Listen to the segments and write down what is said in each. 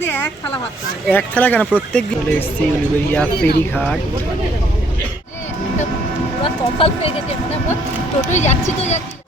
দিয়ে এক থালা কেন? প্রত্যেক দিন চলে এসেছি উলুবেরিয়া ফেরিঘাট।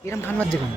এরকম বাজছে কেন?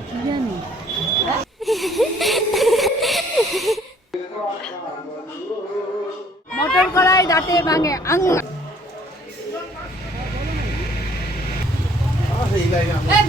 মটর কড়াই দাঁতে ভাঙে আং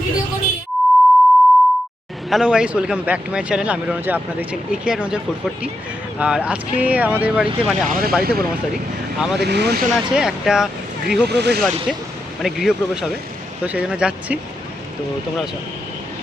ভিডিও করুন। Hello guys welcome back to my channel আমি রঞ্জয় আপনারা দেখছেন একে আর রঞ্জয় ফুড ফোরটি আর আজকে আমাদের বাড়িতে মানে আমাদের বাড়িতে বলব সরি আমাদের নিমন্ত্রণ আছে একটা গৃহপ্রবেশ বাড়িতে মানে গৃহপ্রবেশ হবে। তো সেই জন্য যাচ্ছি। তো তোমরা আসো।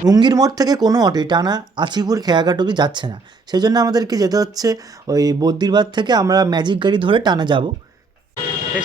রুঙ্গির মোড় থেকে কোনো অটোই টানা আচিপুর খেয়াঘাট অবধি যাচ্ছে না। সেই জন্য আমাদেরকে যেতে হচ্ছে ওই বদ্দিরবাদ থেকে আমরা ম্যাজিক গাড়ি ধরে টানা যাব।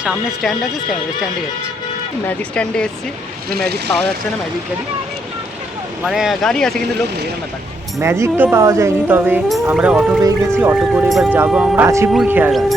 সামনে স্ট্যান্ড আছে স্ট্যান্ডে যাচ্ছি। ম্যাজিক স্ট্যান্ডে এসেছি। ম্যাজিক পাওয়া যাচ্ছে না ম্যাজিক গাড়ি। মানে গাড়ি আছে কিন্তু লোক নেই এরকম ব্যাপার। ম্যাজিক তো পাওয়া যায়নি তবে আমরা অটো পেয়ে গেছি অটো করে এবার যাব আমরা। আছিপুর খেয়াঘাট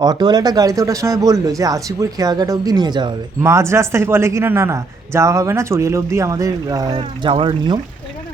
অটোওয়ালাটা গাড়িতে ওঠার সময় বলল যে আছিপুর খেয়াঘাট অবধি নিয়ে যাওয়া হবে। মাঝ রাস্তায় বলে কিনা না না যাওয়া হবে না চড়িয়াল অবধি আমাদের যাওয়ার নিয়ম।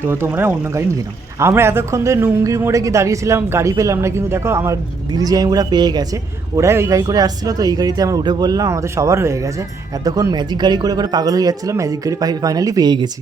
তো তোমরা অন্য গাড়ি নিয়ে নাও। আমরা এতক্ষণ ধরে নুঙ্গির মোড়ে গিয়ে দাঁড়িয়েছিলাম গাড়ি পেলাম না কিন্তু দেখো আমার দিদি জাইমুরা পেয়ে গেছে। ওরাই ওই গাড়ি করে আসছিল তো এই গাড়িতে আমরা উঠে পড়লাম আমাদের সবার হয়ে গেছে। এতক্ষণ ম্যাজিক গাড়ি করে করে পাগল হয়ে যাচ্ছিলাম ম্যাজিক গাড়ি ফাইনালি পেয়ে গেছি।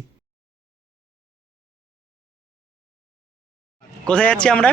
কোথায় যাচ্ছি আমরা?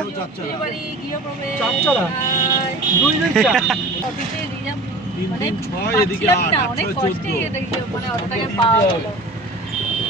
মানে অনেক কষ্টে মানে পাওয়া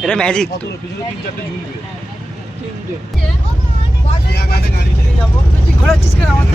এটা ম্যাজিক ঘোরাচ্ছিস কেন আমার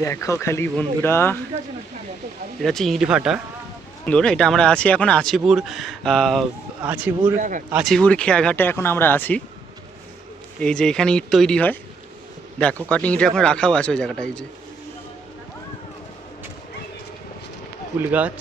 দেখো খালি বন্ধুরা এটা হচ্ছে ইট ভাটা। সুন্দর এটা আমরা আছি এখন আছিপুর আছিপুর আছিপুর খেয়াঘাটে এখন আমরা আছি। এই যে এখানে ইট তৈরি হয়। দেখো কটি ইট এখন রাখাও আছে ওই জায়গাটা এই যে। ফুল গাছ।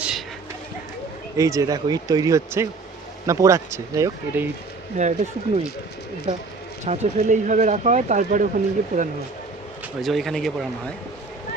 এই যে দেখো ইট তৈরি হচ্ছে। না পোড়াচ্ছে। যাই হোক এটা ইট। হ্যাঁ এটা শুকনো ইট। এটা ছাঁচে ফেলে এইভাবে রাখা হয় তারপরে ওখানে গিয়ে পোড়ানো হয়। ওই যে ওইখানে গিয়ে পোড়ানো হয়।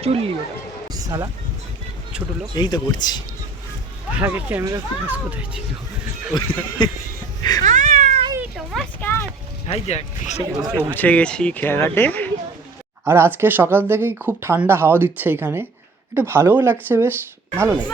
চুল্লি সালা ছোটো লোক। এই তো করছি। আগে ক্যামেরা ফোকাস কোথায় ছিল? পৌঁছে গেছি খেয়াঘাটে। আর আজকে সকাল থেকেই খুব ঠান্ডা হাওয়া দিচ্ছে এখানে। একটু ভালোও লাগছে বেশ ভালো লাগে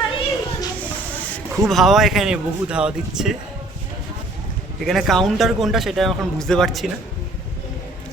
খুব হাওয়া এখানে বহুত হাওয়া দিচ্ছে। এখানে কাউন্টার কোনটা সেটা এখন বুঝতে পারছি না।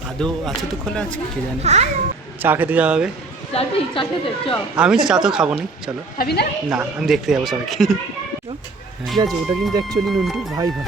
আদৌ আছে তো খোলা আজকে কে জানে। চা খেতে যাওয়া হবে। আমি চা তো খাব না চলো। না? না আমি দেখতে যাব সবাইকে। ঠিক আছে ওটা কিন্তু অ্যাকচুয়ালি নন্টুর ভাই ভাই।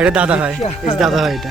এটা দাদা ভাই এই দাদা ভাই এটা।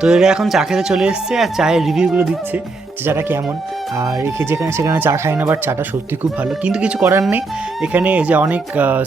তো এরা এখন চা খেতে চলে এসছে আর চায়ের রিভিউগুলো দিচ্ছে যে চাটা কেমন। আর এখে যেখানে সেখানে চা খায় না বাট চাটা সত্যি খুব ভালো। কিন্তু কিছু করার নেই। এখানে যে অনেক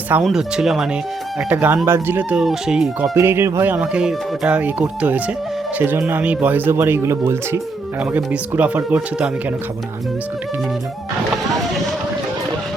সাউন্ড হচ্ছিল মানে একটা গান বাজছিল তো সেই কপিরাইটের ভয়ে আমাকে ওটা এ করতে হয়েছে। সেজন্য আমি ভয়েস ওভার এইগুলো বলছি। আর আমাকে বিস্কুট অফার করছে, তো আমি কেন খাব না? আমি বিস্কুটটা কিনে নিলাম।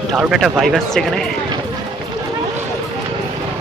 দারুণ একটা ভাইব আসছে এখানে।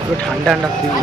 পুরো ঠান্ডা ঠান্ডা ফিল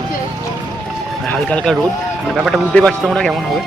আর হালকা হালকা রোদ। মানে ব্যাপারটা বুঝতে পারছি তোমরা কেমন হবে।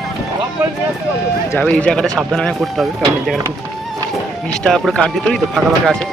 যাবে এই জায়গাটা সাবধানে করতে হবে, কারণ এই জায়গাটা খুব নিচটা পুরো কাট দিতেই তো, ফাঁকা ফাঁকা আছে।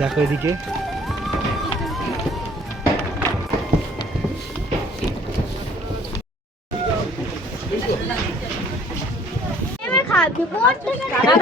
দেখো এদিকে।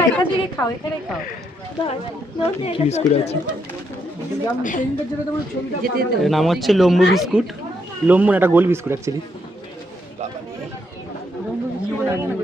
এখান থেকে খাও এখানে খাও। বিস্কুট আছে। এর নাম হচ্ছে লম্বু বিস্কুট। লম্বু না একটা গোল বিস্কুট অ্যাকচুয়ালি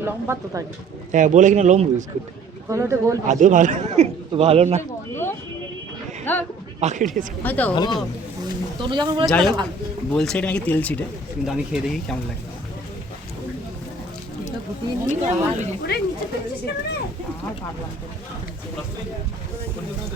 লম্বা তো থাকে হ্যাঁ বলে কিনা লম্বু বিস্কুট। আদৌ ভালো ভালো না। যাই হোক বলছে এটা নাকি তেল ছিটে কিন্তু আমি খেয়ে দেখি কেমন লাগে।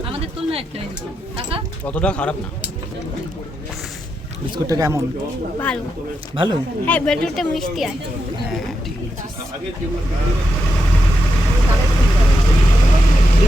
আমাদের তুলনায় একটা টাকা অতটা খারাপ না। বিস্কুটটা কেমন? ভালো। ভালো? হ্যাঁ মিষ্টি আছে।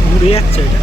ডুবে যাচ্ছে এটা।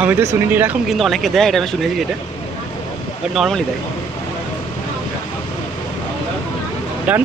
আমি তো শুনিনি এরকম কিন্তু অনেকে দেয় এটা আমি শুনেছি এটা। বাট নর্মালি দেয়। ডান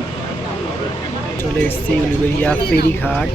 চলে এসেছি উলুবেরিয়া ফেরিঘাট।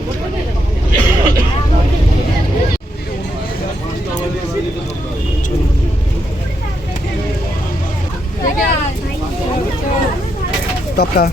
টপকা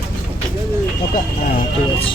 টপকা হ্যাঁ ঠিক আছে।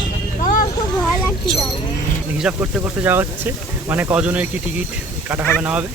হিসাব করতে করতে যাওয়া হচ্ছে। মানে কজনের কি টিকিট কাটা হবে না হবে।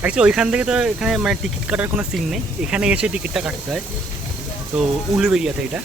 অ্যাকচুয়ালি ওইখান থেকে তো এখানে মানে টিকিট কাটার কোনো সিন নেই। এখানে এসে টিকিটটা কাটতে হয়। তো উলুবেরিয়াতে এটা।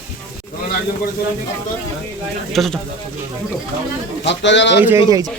এই যে এই যে এই যে।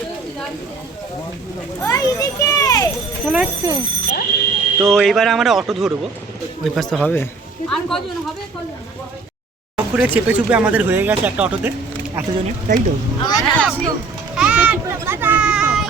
তো এইবারে আমরা অটো ধরবো। ওই পাশ তো হবে। চেপে চুপে আমাদের হয়ে গেছে একটা অটোতে। এতজনে? তাই তো?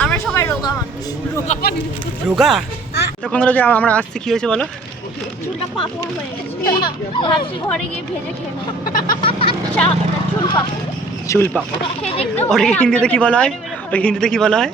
আমরা সবাই রোগা মানুষ। যে আমরা আসছি কি হয়েছে বলো? চুল পাপড়। ওটাকে হিন্দিতে কি বলা হয়? ওটাকে হিন্দিতে কি বলা হয়?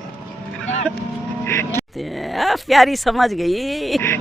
প্যারি সমাজ গেই।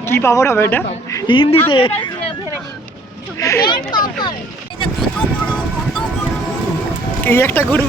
কি পাপড় হবে এটা? হিন্দিতে? এই একটা গরু।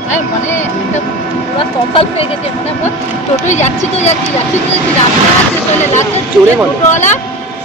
হ্যাঁ মানে একটা পুরো সকাল হয়ে গেছে মানে আমরা টোটোয় যাচ্ছি তো যাচ্ছি যাচ্ছি তো যাচ্ছি রাস্তা আছে চলে রাতে জোরে টোটোওয়ালা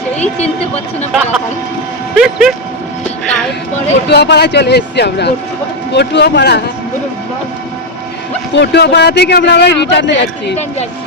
সেই চিনতে পারছে না পাড়াপাড়ি তারপরে পটুয়াপাড়া চলে এসেছি আমরা। পটুয়াপাড়া। পটুয়াপাড়া থেকে আমরা আবার রিটার্নে যাচ্ছি। যাচ্ছি।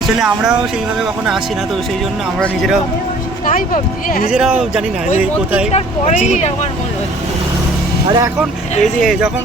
আসলে আমরাও সেইভাবে কখনো আসি না তো সেই জন্য আমরা নিজেরাও তাই ভাবছি নিজেরাও জানি না যে কোথায় আমার মনে হচ্ছে। আর এখন এই যে যখন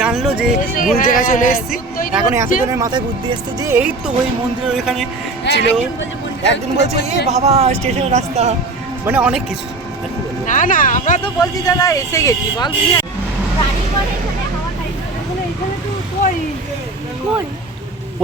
জানলো যে ভুল জায়গায় চলে এসেছি এখন এতজনের মাথায় বুদ্ধি এসছে যে এই তো ওই মন্দিরের ওইখানে ছিল। একদিন বলছে এ বাবা স্টেশনের রাস্তা। মানে অনেক কিছু? না না আমরা তো বলছি দাদা এসে গেছি বল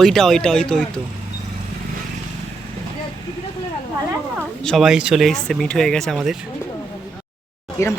ওইটা ওইটা ওই তো ওই তো। সবাই চলে এসছে মিট হয়ে গেছে আমাদের। এরম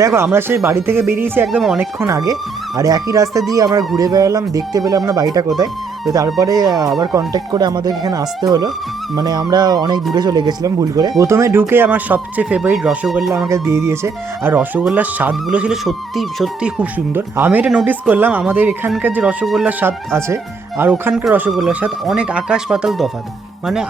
দেখো, আমরা সেই বাড়ি থেকে বেরিয়েছি একদম অনেকক্ষণ আগে, আর একই রাস্তা দিয়ে আমরা ঘুরে বেড়ালাম, দেখতে পেলাম না বাড়িটা কোথায়। তো তারপরে আবার কন্ট্যাক্ট করে আমাদের এখানে আসতে হলো। মানে আমরা অনেক দূরে চলে গেছিলাম, ভুল করে। প্রথমে ঢুকে আমার সবচেয়ে ফেভারিট রসগোল্লা আমাকে দিয়ে দিয়েছে। আর রসগোল্লার স্বাদগুলো ছিল সত্যি সত্যি খুব সুন্দর। আমি এটা নোটিস করলাম, আমাদের এখানকার যে রসগোল্লার স্বাদ আছে আর ওখানকার রসগোল্লার স্বাদ অনেক আকাশ পাতাল তফাৎ। মানে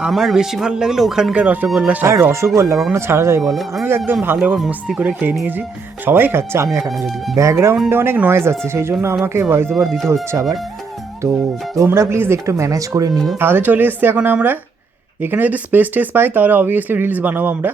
আমার বেশি ভালো লাগল ওখানকার রসগোল্লা আর রসগোল্লা কখনো ছাড়া যায় বলো? আমি একদম ভালো করে মস্তি করে খেয়ে নিয়েছি। সবাই খাচ্ছে আমি এখানে যদি ব্যাকগ্রাউন্ডে অনেক নয়েজ আছে সেই জন্য আমাকে ভয়েস ওভার দিতে হচ্ছে আবার। তো তোমরা প্লিজ একটু ম্যানেজ করে নিও। ছাদে চলে এসছি এখন আমরা। এখানে যদি স্পেস টেস পাই তাহলে অবভিয়াসলি রিলস বানাবো আমরা।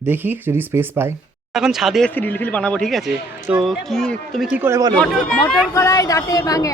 দেখি যদি স্পেস পাই। এখন ছাদে এসে রিল ফিল বানাবো ঠিক আছে? তো কি তুমি কি করে বলো? মোটর করাই দাঁতে ভাঙে।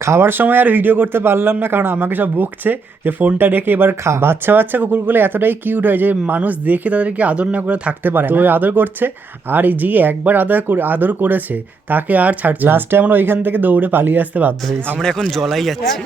খাবার সময় আর ভিডিও করতে পারলাম না কারণ আমাকে সব বকছে যে ফোনটা রেখে এবার খা। বাচ্চা বাচ্চা কুকুরগুলো এতটাই কিউট হয় যে মানুষ দেখে তাদেরকে আদর না করে থাকতে পারে না। তো ওই আদর করছে আর এই যে একবার আদর করে- আদর করেছে তাকে আর ছাড়ছে লাস্টে আমরা ওইখান থেকে দৌড়ে পালিয়ে আসতে বাধ্য হয়েছি। আমরা এখন জলাই যাচ্ছি।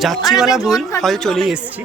যাচ্ছি বলা ভুল হয়তো চলেই এসেছি।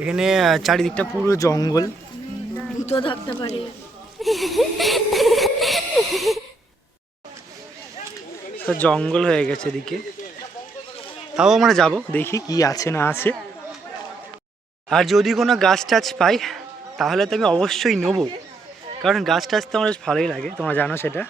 এখানে চারিদিকটা পুরো জঙ্গল। থাকতে পারে। তো জঙ্গল হয়ে গেছে এদিকে। তাও আমরা যাব, দেখি কি আছে না আছে। আর যদি কোনো গাছ টাছ পাই, তাহলে তো আমি অবশ্যই নেব। কারণ গাছ টাছ তো আমার বেশ ভালোই লাগে, তোমরা জানো সেটা।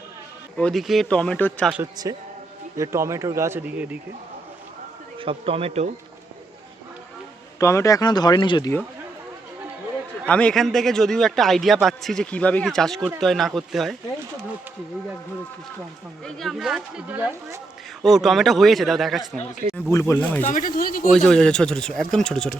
ওদিকে টমেটোর চাষ হচ্ছে। যে টমেটোর গাছ ওদিকে এদিকে। সব টমেটো। টমেটো এখনও ধরেনি যদিও। আমি এখান থেকে যদিও একটা আইডিয়া পাচ্ছি যে কীভাবে কি চাষ করতে হয় না করতে হয়। ও টমেটো হয়েছে দাও দেখাচ্ছি তোমাদেরকে। আমি ভুল বললাম ওই যে ওই যে ওই ছোট ছোট ছোট একদম ছোট ছোট।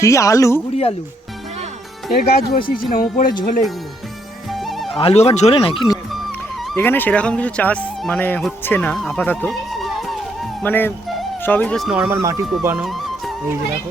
কি আলু। গুড়ি আলু। এই গাছ বসিয়েছিলাম ওপরে ঝোলে এগুলো। আলু আবার ঝরে নাকি? এখানে সেরকম কিছু চাষ মানে হচ্ছে না আপাতত। মানে সবই জাস্ট নর্মাল মাটি কোপানো। এই যে দেখো।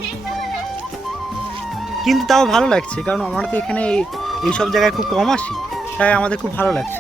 কিন্তু তাও ভালো লাগছে কারণ আমরা তো এখানে এই এইসব জায়গায় খুব কম আসি তাই আমাদের খুব ভালো লাগছে।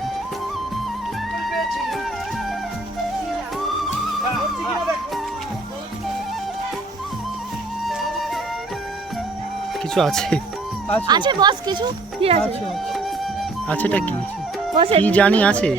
কিছু আছে? আছে। বস কিছু? কি আছে? আচ্ছা আছেটা কি? বস। কি জানি আছে?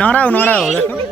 নাড়াও নাড়াও দেখো।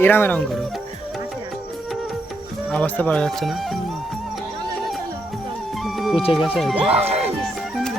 এরাম এরাম করো আওয়াজটা পাওয়া যাচ্ছে না? পচে গেছে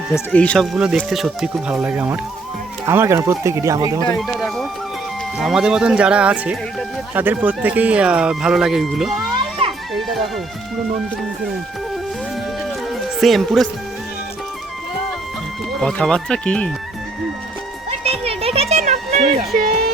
জাস্ট এই সবগুলো দেখতে সত্যি খুব ভালো লাগে আমার। আমার কেন? প্রত্যেকেরই আমাদের মতন এটা আমাদের মতন যারা আছে তাদের প্রত্যেকেই ভালো লাগে এইগুলো পুরো সেম পুরো কথাবার্তা কি? দেখেছেন আপনার?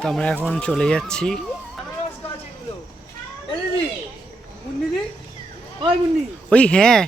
তো আমরা এখন চলে যাচ্ছি। ওই হ্যাঁ।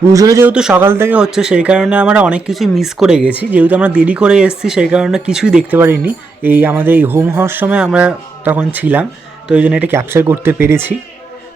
পুজোটা যেহেতু সকাল থেকে হচ্ছে, সেই কারণে আমরা অনেক কিছু মিস করে গেছি। যেহেতু আমরা দেরি করে এসেছি, সেই কারণে কিছুই দেখতে পারিনি। এই আমাদের এই হোম হওয়ার সময় আমরা তখন ছিলাম, তো ওই জন্য এটা ক্যাপচার করতে পেরেছি।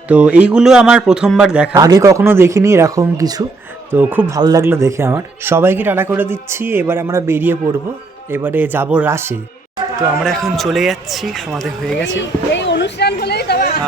তো এইগুলো আমার প্রথমবার দেখা। আগে কখনো দেখিনি এরকম কিছু। তো খুব ভালো লাগল দেখে আমার। সবাইকে টাটা করে দিচ্ছি এবার আমরা বেরিয়ে পড়ব। এবারে যাব রাশে। তো আমরা এখন চলে যাচ্ছি আমাদের হয়ে গেছে।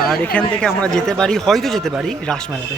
আর এখান থেকে আমরা যেতে পারি হয়তো যেতে পারি রাসমেলাতে।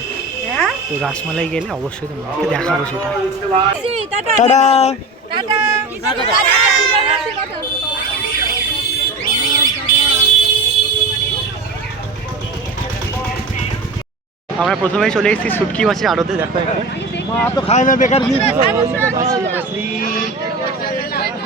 তো রাসমেলায় গেলে অবশ্যই তোমাকে দেখাবো সেটা। টাটা। আমরা প্রথমেই চলে এসেছি সুটকি মাছের আড়তে দেখো একবার মা তো খায় না বেকার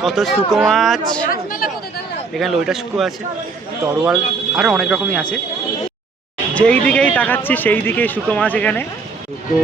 কত শুকো মাছ। এখানে লইটা শুকো আছে তরোয়াল আরও অনেক রকমই আছে। যেই দিকেই তাকাচ্ছি সেই দিকেই শুকো মাছ এখানে। শুকো।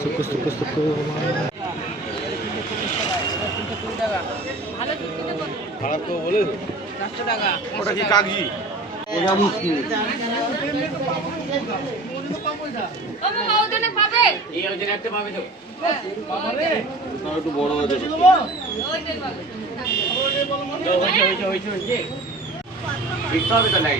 শুকো শুকো শুকো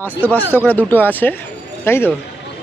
আস্তে পাস্তে করে দুটো আছে তাই তো?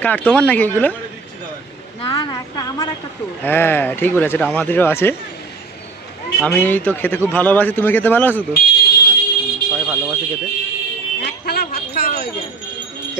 কার তোমার নাকি এগুলো? না না একটা আমার একটা তোর। হ্যাঁ ঠিক বলেছে এটা আমাদেরও আছে। আমি তো খেতে খুব ভালোবাসি তুমি খেতে ভালোবাসো তো? সবাই ভালোবাসে খেতে এক থালা ভাত খাওয়া হয়ে যায়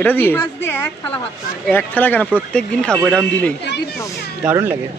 এটা দিয়ে? মাছ দিয়ে এক থালা ভাত খাওয়া এক থালা কেন? প্রত্যেক দিন খাব এরকম দিলেই। দারুণ লাগে।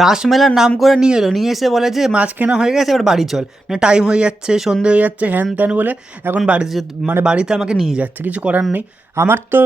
রাসমেলার নাম করে নিয়ে এলো নিয়ে এসে বলে যে মাছ কেনা হয়ে গেছে এবার বাড়ি চল। না টাইম হয়ে যাচ্ছে সন্ধে হয়ে যাচ্ছে হ্যান ত্যান বলে এখন বাড়িতে মানে বাড়িতে আমাকে নিয়ে যাচ্ছে কিছু করার নেই। আমার তো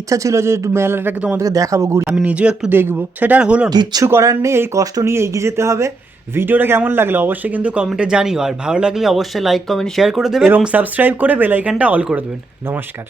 ইচ্ছা ছিল যে একটু মেলাটাকে তোমাদেরকে দেখাবো ঘুরি। আমি নিজেও একটু দেখব। সেটা আর হলো না। কিচ্ছু করার নেই এই কষ্ট নিয়ে এগিয়ে যেতে হবে। ভিডিওটা কেমন লাগল অবশ্যই কিন্তু কমেন্টে জানিও। আর ভালো লাগলে অবশ্যই লাইক কমেন্ট শেয়ার করে দেবে এবং সাবস্ক্রাইব করে বেল আইকনটা অল করে দেবেন। নমস্কার।